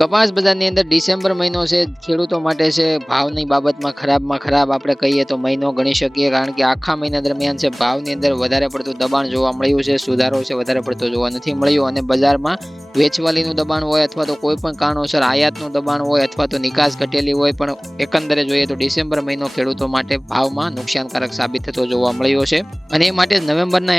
કપાસ બજારની અંદર ડિસેમ્બર મહિનો છે, ખેડૂતો માટે છે, ભાવની બાબતમાં ખરાબમાં ખરાબ આપણે કહીએ તો મહિનો ગણી શકીએ, કારણ કે આખા મહિના દરમિયાન છે, ભાવની અંદર વધારે પડતું દબાણ જોવા મળ્યું છે, સુધારો છે, વધારે પડતો જોવા નથી મળ્યો અને બજારમાં વેચવાલીનું દબાણ હોય અથવા તો કોઈ પણ કારણોસર આયાતનું દબાણ હોય અથવા તો નિકાસ ઘટેલી હોય, પણ એકંદરે જોઈએ તો ડિસેમ્બર મહિનો ખેડૂતો માટે ભાવમાં નુકસાનકારક સાબિત થતો જોવા મળ્યો છે. અને એ માટે નવેમ્બરના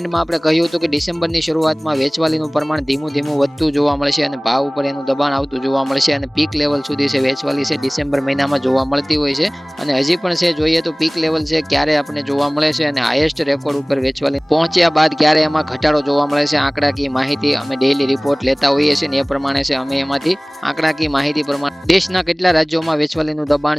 એન્ડમાં આપણે કહ્યું હતું કે ડિસેમ્બરની શરૂઆતમાં વેચવાલીનું પ્રમાણ ધીમું ધીમું વધતું જોવા મળશે અને ભાવ ઉપર એનું દબાણ આવતું જોવા મળશે અને પીક લેવલ સુધી છે, વેચવાલી છે ડિસેમ્બર મહિનામાં જોવા મળતી હોય છે. અને હજી પણ છે, જોઈએ તો પીક લેવલ છે, ક્યારે આપણને જોવા મળે છે અને હાઈએસ્ટ રેકોર્ડ ઉપર વેચવાલી. પહોંચ્યા બાદ ક્યારે એમાં ઘટાડો જોવા મળે છે, આંકડાકીય માહિતી અમે ડેઇલી રિપોર્ટ લેતા હોઈએ છીએ એ પ્રમાણે છે, અમે એમાંથી આંકડાકીય માહિતી પ્રમાણે. દેશના કેટલા રાજ્યોમાં વેચવાલીનું દબાણ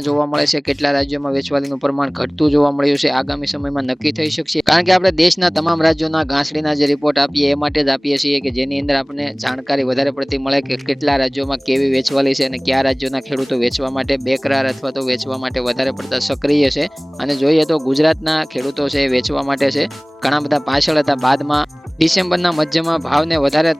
જોવા મળે છે, કેટલા રાજ્યોમાં વેચવાલીનું પ્રમાણ ઘટતું જોવા મળ્યું છે, આગામી સમયમાં નક્કી થઈ શકશે. કારણ કે આપણે દેશના તમામ રાજ્યોના ઘાસડીના જે રિપોર્ટ આપીએ, એ માટે જ આપીએ છીએ કે જેની અંદર આપણને જાણકારી વધારે પડતી મળે કે કેટલા રાજ્યોમાં કેવી વેચવાલી છે અને કયા રાજ્યોના ખેડૂતો વેચવા માટે બેકરાર અથવા તો વેચવા માટે વધારે પડતા સક્રિય છે? અને જોઈએ તો ગુજરાતના ખેડૂતો છે વેચવા માટે છે. ઘણા બધા પાછળ હતા. બાદમાં ડિસેમ્બરના મધ્યમાં ભાવને વધારે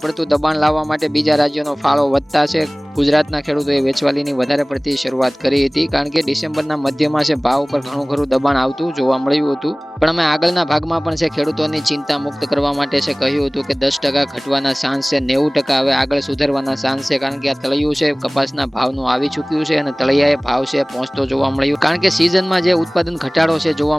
પડતું દબાણ લાવવા માટે બીજા રાજ્યોનો ફાળો વધતા છે. ગુજરાતના ખેડૂતોએ વેચવાલીની વધારે પડતી શરૂઆત કરી હતી કારણ કે ડિસેમ્બરના મધ્યમાં છે ભાવ ઉપર ઘણું ખરું દબાણ આવતું જોવા મળ્યું હતું. પણ અમે આગળના ભાગમાં પણ છે ખેડૂતોની ચિંતા મુક્ત કરવા માટે છે કહ્યું હતું કે દસ ટકા ઘટવાના ચાન્સ છે, નેવું ટકા હવે આગળ સુધારવાના ચાન્સ છે કારણ કે આ તળિયું છે, કપાસના ભાવનું આવી ચૂક્યું છે અને તળિયાએ ભાવ છે પહોંચતો જોવા મળ્યું. કારણ કે સિઝનમાં જે ઉત્પાદન ઘટાડો છે જોવા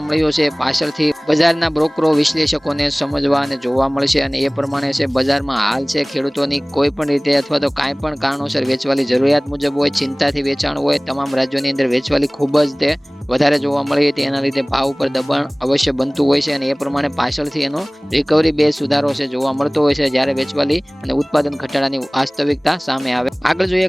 મળ્યો છે પાછળથી બજારના બ્રોકરો, વિશ્લેષકોને સમજવા અને જોવા મળશે અને એ પ્રમાણે છે બજારમાં હાલ છે ખેડૂતોની કોઈ પણ રીતે અથવા તો કાંઈ પણ કારણોસર વેચવાલી જરૂરિયાત મુજબ હોય, ચિંતાથી વેચાણ હોય, તમામ રાજ્યોની અંદર વેચવાલી ખૂબ જ તે વધારે જોવા મળી હતી એના લીધે ભાવ ઉપર દબાણ અવશ્ય બનતું હોય છે અને એ પ્રમાણે પાછળથી એનો રિકવરી બે સુધારો છે જોવા મળતો હોય છે, જ્યારે વેચવાલી અને ઉત્પાદન ઘટાડાની વાસ્તવિકતા સામે આવે. આગળ જોઈએ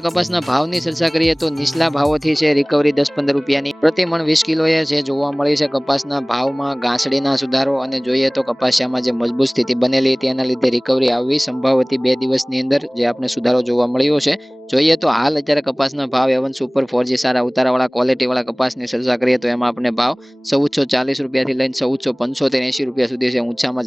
કપાસના ભાવની ચર્ચા કરીએ તો નીચલા ભાવોથી છે રિકવરી દસ પંદર રૂપિયાની પ્રતિ મણ વીસ કિલોએ જે જોવા મળી છે. કપાસના ભાવમાં ઘાસડીના સુધારો અને જોઈએ તો કપાસિયામાં જે મજબૂત સ્થિતિ બનેલી હતી એના લીધે રિકવરી આવવી સંભાવતી બે દિવસની અંદર જે આપણે સુધારો જોવા મળ્યો છે. જોઈએ તો હાલ અત્યારે કપાસના ભાવ એવન સુપર ફોરજી સારા ઉતારાવાળા ક્વોલિટીવાળા કપાસની ચર્ચા કરીએ તો એમાં આપણે ભાવ ચૌદસો ચાલીસ રૂપિયાથી લઈને ચૌદસો પંચોતેર એંશી રૂપિયા સુધી છે ઊંચામાં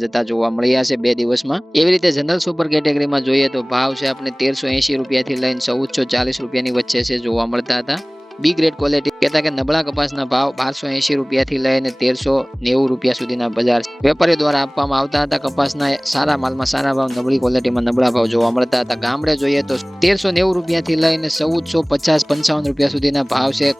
જતા જોવા મળ્યા છે બે દિવસમાં. એવી રીતે જનરલ સુપર કેટેગરીમાં જોઈએ તો ભાવ છે આપણે તેરસો એંશી રૂપિયાથી લઈને ચૌદસો ચાલીસ રૂપિયાની વચ્ચે છે જોવા મળતા હતા. બી ગ્રેડ ક્વોલિટી કહેતા કે નબળા કપાસના ભાવ બારસો એંશી રૂપિયાથી લઈને તેરસો નેવું રૂપિયા સુધીના બજાર વેપારીઓ દ્વારા આપવામાં આવતા હતા. કપાસના સારા માલમાં સારા ભાવ, નબળી ક્વોલિટીમાં નબળા ભાવ જોવા મળતા હતા. ગામડે જોઈએ તો તેરસો નેવું રૂપિયાથી લઈને ચૌદસો પચાસ પંચાવન રૂપિયા સુધીના ભાવ છે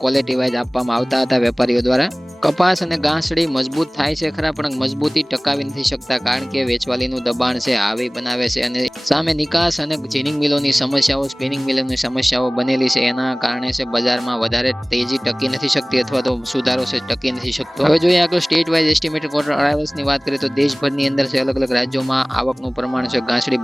ક્વોલિટી વાઇઝ આપવામાં આવતા હતા વેપારીઓ દ્વારા. કપાસ અને ગાંસડી મજબૂત થાય છે ખરા, પણ મજબૂતી ટકાવી નથી શકતા કારણ કે વેચવાલીનું દબાણ છે આવી બનાવે છે અને સામે નિકાસ અને જીનિંગ મિલોની સમસ્યાઓ, સ્પિનિંગ મિલોની સમસ્યાઓ બનેલી છે. એના કારણે છે બજારમાં વધારે તેજી ટકી નથી શકતી અથવા તો સુધારો છે, ટકી નથી શકતો. હવે જોઈએ આગળ સ્ટેટ વાઇઝ એસ્ટિમેટેડ ક્વાર્ટર અરાઇવલ્સની વાત કરીએ તો દેશભરની અંદર છે અલગ અલગ રાજ્યોમાં આવકનું પ્રમાણ છે ઘાસડી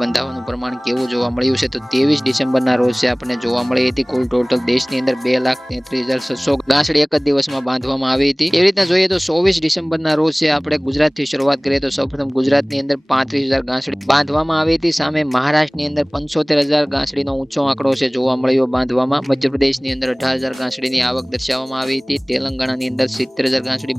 બંધાવવાનું પ્રમાણ કેવું જોવા મળ્યું છે? તો ત્રેવીસ ડિસેમ્બરના રોજ છે, આપણને જોવા મળી હતી કુલ ટોટલ દેશની અંદર બે લાખ તેત્રીસ હજાર છસો ઘાસડી એક જ દિવસમાં બાંધવામાં આવી હતી. એવી રીતના જોઈએ તો ચોવીસ ડિસેમ્બરના રોજ છે, આપણે ગુજરાતથી શરૂઆત કરીએ તો સૌપ્રથમ ગુજરાતની અંદર પાંત્રીસ હજાર ઘાસડી બાંધવામાં આવી હતી. સામે મહારાષ્ટ્રની અંદર પંચોતેર હજાર ઘાસડીનો ઊંચો આંકડો છે, જોવા મળ્યો બાંધવામાં. મધ્યપ્રદેશની અંદર અઢાર હજાર ઘાસડીની આવક દર્શાવવામાં આવી હતી. તેલંગાણાની અંદર સિત્તેર હજાર ઘાસડી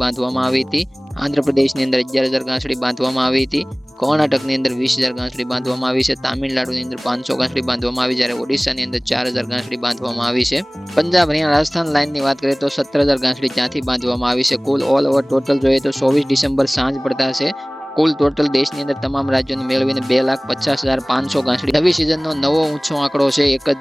બાંધવામાં આવી હતી. આંધ્રપ્રદેશની અંદર અગિયાર હજાર ઘાસડી બાંધવામાં આવી હતી. કર્ણાટકની અંદર વીસ હજાર ઘાસડી બાંધવામાં આવી છે. તામિલનાડુની અંદર પાંચસો ઘાસડી બાંધવામાં આવી જ્યારે ઓડિશાની અંદર ચાર હજાર ઘાસડી બાંધવામાં આવી છે. પંજાબ હરિયાણા રાજસ્થાન લાઇનની વાત કરીએ તો સત્તર હજાર ઘાસડી ત્યાંથી બાંધવામાં આવી છે. કુલ ઓલ ઓવર ટોટલ જોઈએ તો ચોવીસ ડિસેમ્બર સાંજ પડતા છે. કુલ ટોટલ દેશની અંદર તમામ રાજ્યોને મેળવીને બે લાખ પચાસ હજાર પાંચસો ગાંસડી નવી સિઝનનો નવો ઊંચો આંકડો છે, એક જ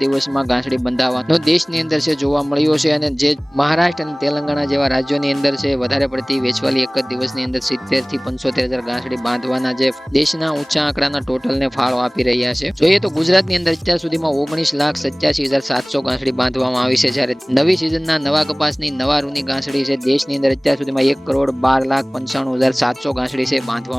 દિવસમાં ગાંસડી બંધાવાનો દેશની અંદર છે જોવા મળ્યો છે અને જે મહારાષ્ટ્ર અને તેલંગાણા જેવા રાજ્યોની અંદર છે, વધારે પડતી વેચવાલી એક જ દિવસની અંદર સિત્તેરથી પંચોતેર હજાર ગાંસડી બાંધવાના જે દેશના ઊંચા આંકડાના ટોટલને ફાળો આપી રહ્યા છે. જોઈએ તો ગુજરાતની અંદર અત્યાર સુધીમાં ઓગણીસ લાખ સત્યાસી હજાર સાતસો ગાંસડી બાંધવામાં આવી છે. જ્યારે નવી સિઝનના નવા કપાસની નવા રૂની ગાંસડી છે, દેશની અંદર અત્યાર સુધીમાં એક કરોડ બાર લાખ પંચાણું હજાર સાતસો ગાંસડી છે, બાંધવામાં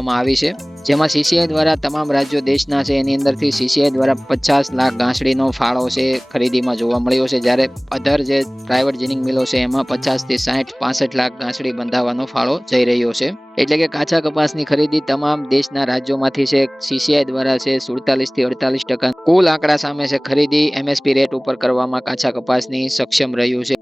કરવામાં આવી છે. જેમાં સીસીઆઈ દ્વારા તમામ રાજ્યો દેશના છે, એની અંદરથી સીસીઆઈ દ્વારા પચાસ લાખ ઘાસડીનો ફાળો છે ખરીદીમાં જોવા મળ્યો છે. જ્યારે અધર જે પ્રાઇવેટ જીનિંગ મિલો છે, એમાં પચાસથી સાઠ, પાસઠ લાખ ઘાસડી બંધાવવાનો ફાળો જઈ રહ્યો છે. એટલે કે કાચા કપાસની ખરીદી તમામ દેશના રાજ્યોમાંથી છે. સીસીઆઈ દ્વારા છે સુડતાલીસથી અડતાલીસ ટકા કુલ આંકડા સામે છે. ખરીદી એમએસપી રેટ ઉપર કરવામાં કાચા કપાસની સક્ષમ રહ્યું છે.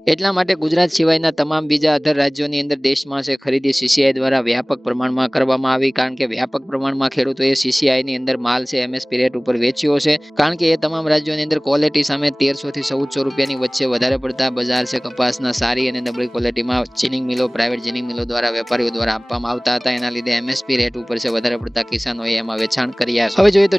એટલા માટે ગુજરાત સિવાયના તમામ બીજા અધર રાજ્યોની અંદર દેશમાં છે ખરીદી સીસીઆઈ દ્વારા વ્યાપક પ્રમાણમાં કરવામાં આવી. કારણ કે વ્યાપક પ્રમાણમાં ખેડૂતોએ સીસીઆઈની અંદર માલ છે એમએસપી રેટ ઉપર વેચ્યો છે. કારણ કે એ તમામ રાજ્યોની અંદર ક્વોલિટી સામે તેરસો થી ચૌદસો રૂપિયાની વચ્ચે વધારે પડતા બજાર છે. કપાસના સારી અને નબળી ક્વોલિટીમાં ચીનિંગ મિલો પ્રાઇવેટ જીનિંગ મિલો દ્વારા, વેપારીઓ દ્વારા આપવામાં આવતા હતા, એના લીધે એમએસપી રેટ ઉપર છે, વધારે પડતા કિસાનોએ એમાં વેચાણ કર્યા છે. હવે જોઈએ તો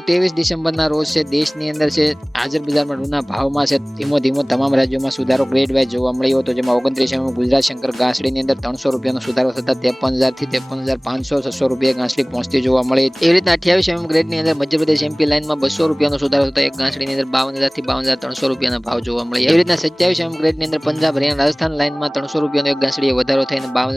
ત્રેવીસ ડિસેમ્બરના રોજ છે, દેશની અંદર છે, હાજર બજારમાં રૂના ભાવમાં છે, ધીમો ધીમો તમામ રાજ્યોમાં સુધારો ગ્રેડ વાઇઝ જોવા મળ્યો હતો, જેમાં ઓગણત્રીસ એમ ગુજરાત શંકર ઘાસડીની અંદર ત્રણસો રૂપિયાનો સુધારો થતા ત્રેપન હજારથી ત્રેપન હજાર પાંચસો છસો રૂપિયા ઘાસડી પહોંચતી જોવા મળી. એવી રીતના અઠ્યાવીસ એમ ગ્રેડની અંદર મધ્યપ્રદેશ એમપી લાઇનમાં બસો રૂપિયાનો સુધારો થતા એક ઘાસડીની અંદર બાવન હજારથી બાવન હજાર ત્રણસો રૂપિયાના ભાવ જોવા મળ્યા. એવી રીતના સત્યાવીસ એમ ગ્રેડની અંદર પંજાબ હરિયાણા રાજસ્થાન લાઇનમાં ત્રણસો રૂપિયાનો એક ઘાસડીએ વધારો થઈને બાવન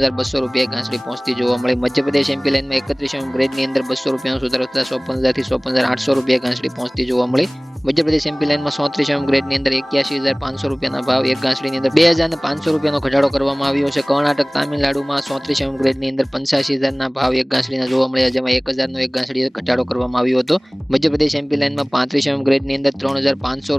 હજાર બસો રૂપિયા ઘાસડી પહોંચતી જોવા મળી. મધ્યપ્રદેશ એમપી લાઇનમાં એકત્રીસ ગ્રેડની અંદર બસો રૂપિયાનો સુધારો થતા ચોપન હજારથી ચોપન હજાર આઠસો રૂપિયા ઘાસડી પહોંચતી જોવા મળી. મધ્યપ્રદેશ એમપી લાઇનમાં સોત્રીસ ગ્રેડની અંદર એક્યાસી હજાર પાંચસો રૂપિયાના ભાવ, એક ઘાસડીની અંદર બે હજાર પાંચસો રૂપિયાનો ઘટાડો કરવામાં આવ્યો છે. કર્ણાટક, તામિલનાડુમાં સોત્રીસ ગ્રેડની અંદર પંચ્યાસી હજારના ભાવ, એક ઘાસડીના જોવા મળ્યા, જેમાં એક હજારનો એક ઘાસડી ઘટાડો કરવામાં આવ્યો હતો. મધ્યપ્રદેશ એમપી લાઇનમાં પાંત્રીસ ગ્રેડની અંદર ત્રણ હજાર પાંચસો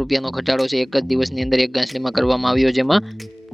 રૂપિયાનો ઘટાડો છે. એક જ દિવસની અંદર એક ઘાસડીમાં કરવામાં આવ્યો, જેમાં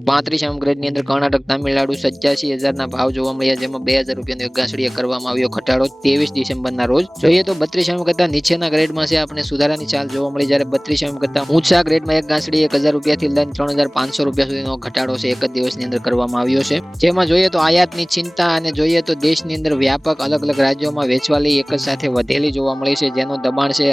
પાંત્રીસ એમ ગ્રેડની અંદર કર્ણાટક, તામિલનાડુ, સત્યાસી હજારના ભાવ જોવા મળ્યા, જેમાં બે હજાર રૂપિયાનો એક કરવામાં આવ્યો ઘટાડો ત્રેવીસ ડિસેમ્બરના રોજ. જોઈએ તો બત્રીસ એમ કરતા નીચેના ગ્રેડમાં છે, આપણે સુધારાની ચાલ જોવા મળી, જ્યારે બત્રીસ એમ કરતા ઊંચા ગ્રેડમાં એક ગાંસડી એક હજાર રૂપિયાથી લઈને ત્રણ હજાર પાંચસો રૂપિયા સુધીનો ઘટાડો છે, એક જ દિવસની અંદર કરવામાં આવ્યો છે. જેમાં જોઈએ તો આયાતની ચિંતા અને જોઈએ તો દેશની અંદર વ્યાપક અલગ અલગ રાજ્યોમાં વેચવાલી એક જ સાથે વધેલી જોવા મળી છે, જેનું દબાણ છે,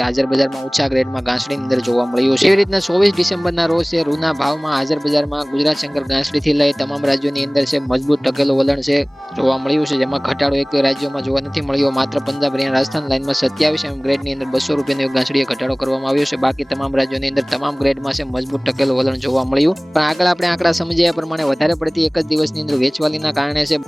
હાજર બજારમાં ઊંચા ગ્રેડમાં ઘાસડીની અંદર જોવા મળ્યું છે. એવી રીતના ચોવીસ ડિસેમ્બરના રોજ છે, રૂના ભાવમાં હાજર બજારમાં ગુજરાત શંકર ઘાસડીથી લઈ તમામ રાજ્યોની અંદર છે, મજબૂત ટકેલું વલણ છે, જોવા મળ્યું છે. જેમાં ઘટાડો એક રાજ્યોમાં જોવા નથી મળ્યો, માત્ર પંજાબ હરિયાણા રાજસ્થાન લાઇનમાં સત્યાવીસ એમ ગ્રેડની અંદર બસો રૂપિયાની ઘાસડીએ ઘટાડો કરવામાં આવ્યો છે. બાકી તમામ રાજ્યોની અંદર તમામ ગ્રેડમાં છે, મજબૂત ટકેલું વલણ જોવા મળ્યું. પણ આગળ આપણે આંકડા સમજ્યા પ્રમાણે વધારે પડતી એક જ દિવસની અંદર વેચવાલીના કારણે છે,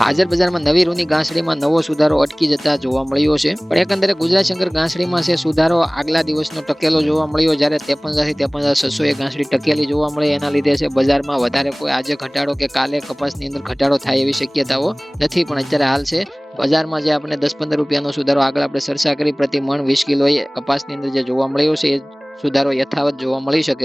હાજર બજારમાં નવી રૂની ઘાસડીમાં નવો સુધારો અટકી જતા જોવા મળ્યો છે. પણ એકંદરે ગુજરાત શંકર ઘાસડીમાં છે, સુધારો આગલા દિવસનો ટકેલો જોવા મળ્યો. જ્યારે ત્રેપન હજારથી ત્રેપન હજાર છસો એ ઘાસડી ટકેલી જોવા મળે, એના લીધે છે, બજારમાં વધારે કોઈ આજે ઘટાડો કે કાલે કપાસની અંદર ઘટાડો થાય એવી શક્યતાઓ નથી, પણ અત્યારે હાલ છે. બજારમાં જે આપણે દસ પંદર રૂપિયાનો સુધારો આગળ આપણે ચર્ચા કરી, પ્રતિ મણ વીસ કિલો કપાસની અંદર જે જોવા મળ્યો છે, એ સુધારો યથાવત જોવા મળી શકે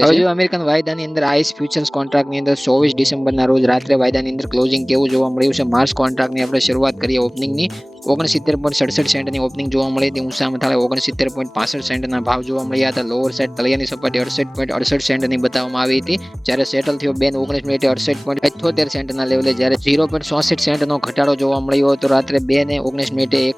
છે. અમેરિકન વાયદાની અંદર આઈસ ફ્યુચર્સ કોન્ટ્રાક્ટની અંદર ચોવીસ ડિસેમ્બરના રોજ રાત્રે વાયદાની અંદર ક્લોઝિંગ કેવું જોવા મળ્યું છે, માર્ચ કોન્ટ્રાક્ટની આપણે શરૂઆત કરીએ ઓપનિંગની ઓગણસિત્તેર પોઈન્ટ સડસઠ સેન્ટની ઓપનિંગ જોવા મળી હતી. ઊંચા મથાળે ઓગણસિત્તેર પોઈન્ટ પાસઠ સેન્ટના ભાવ જોવા મળ્યા હતા. લોઅર સાઈડ તળિયાની સપાટી અડસઠ પોઈન્ટ અડસઠ સેન્ટની બતાવવામાં આવી હતી. જ્યારે સેટલ થયો બેન ઓગણીસ મિનિટે અડસઠ પોઈન્ટ અઠ્યોતેર સેન્ટના લેવલે જ્યારે ઝીરો પોઈન્ટ ચોસઠ સેન્ટનો ઘટાડો જોવા મળ્યો હતો. રાત્રે બે ને ઓગણીસ મિનિટે એક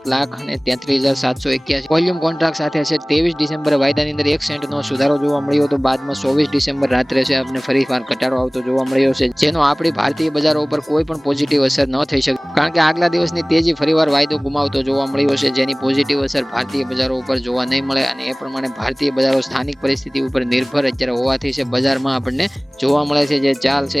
લાખ અને તેત્રીસ હજાર સાતસો એક્યાસી વોલ્યુમ કોન્ટ્રાક્ટ સાથે છે. ત્રેવીસ ડિસેમ્બરે વાયદાની અંદર એક સેન્ટનો સુધારો જોવા મળ્યો હતો. બાદમાં ચોવીસ ડિસેમ્બર રાત્રે છે. આપણે ફરી વાર ઘટાડો આવતો જોવા મળ્યો છે. જેનો આપણી ભારતીય બજારો ઉપર કોઈ પણ પોઝિટિવ અસર ન થઈ શકે. કારણ કે આગલા દિવસની તેજી ફરીવાર વાયદો ગુમાવતો જોવા મળ્યો છે, જેની પોઝિટિવ અસર ભારતીય બજારો ઉપર જોવા નહીં મળે અને એ પ્રમાણે ભારતીય બજારો સ્થાનિક પરિસ્થિતિ ઉપર નિર્ભર અત્યારે હોવાથી છે, બજારમાં આપણને જોવા મળે છે જે ચાલ છે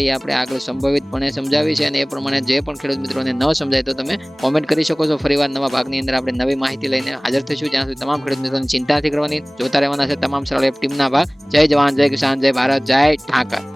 એ આપણે આગળ સંભવિતપણે સમજાવી છે અને એ પ્રમાણે જે પણ ખેડૂત મિત્રોને ન સમજાય તો તમે કોમેન્ટ કરી શકો છો. ફરીવાર નવા ભાગની અંદર આપણે નવી માહિતી લઈને હાજર થઈશું. જ્યાં સુધી તમામ ખેડૂત મિત્રોની ચિંતાથી કરવાની, જોતા રહેવાના છે તમામ સરળ એપ ટીમના ભાગ. જય જવાન, જય કિસાન, જય ભારત, જય ઠાકર